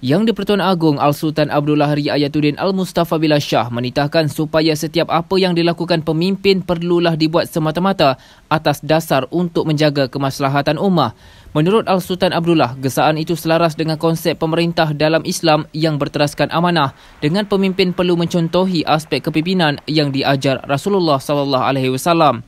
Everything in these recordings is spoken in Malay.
Yang di-Pertuan Agong Al-Sultan Abdullah Hari Ayatuddin Al-Mustafa Billah Shah menitahkan supaya setiap apa yang dilakukan pemimpin perlulah dibuat semata-mata atas dasar untuk menjaga kemaslahatan ummah. Menurut Al-Sultan Abdullah, gesaan itu selaras dengan konsep pemerintah dalam Islam yang berteraskan amanah dengan pemimpin perlu mencontohi aspek kepimpinan yang diajar Rasulullah sallallahu alaihi wasallam.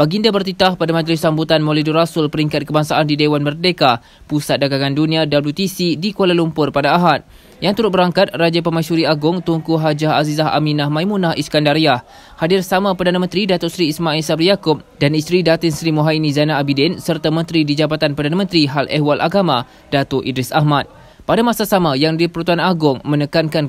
Baginda bertitah pada majlis sambutan Maulidur Rasul peringkat kebangsaan di Dewan Merdeka, Pusat Dagangan Dunia WTC di Kuala Lumpur pada Ahad. Yang turut berangkat Raja Pemasyuri Agong Tunku Hajah Azizah Aminah Maimunah Iskandariah. Hadir sama Perdana Menteri Datuk Seri Ismail Sabri Yaakob dan isteri Datin Seri Muhaini Zainal Abidin serta Menteri di Jabatan Perdana Menteri Hal Ehwal Agama Datuk Idris Ahmad. Pada masa sama, Yang di-Pertuan Agong menekankan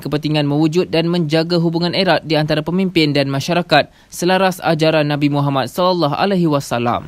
kepentingan mewujud dan menjaga hubungan erat di antara pemimpin dan masyarakat selaras ajaran Nabi Muhammad sallallahu alaihi wasallam.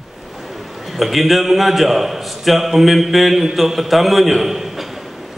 Baginda mengajar setiap pemimpin untuk pertamanya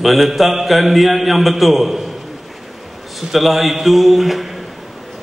menetapkan niat yang betul. Setelah itu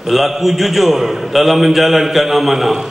berlaku jujur dalam menjalankan amanah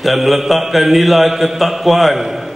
dan meletakkan nilai ketakwaan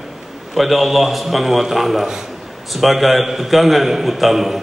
kepada Allah Subhanahu wa taala sebagai pegangan utama.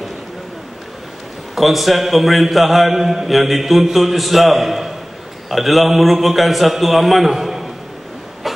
Konsep pemerintahan yang dituntut Islam adalah merupakan satu amanah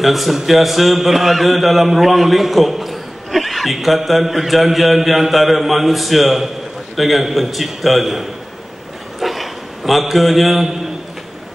yang sentiasa berada dalam ruang lingkup ikatan perjanjian di antara manusia dengan penciptanya. Makanya,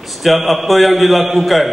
setiap apa yang dilakukan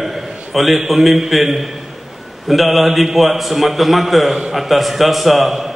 oleh pemimpin hendaklah dibuat semata-mata atas dasar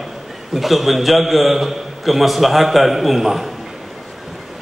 untuk menjaga kemaslahatan ummah.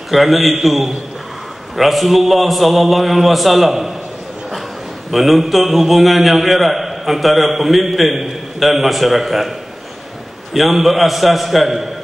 Kerana itu Rasulullah sallallahu alaihi wasallam menuntut hubungan yang erat antara pemimpin dan masyarakat yang berasaskan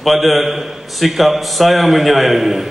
kepada sikap sayang menyayangi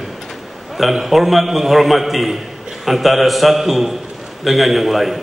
dan hormat menghormati antara satu dengan yang lain.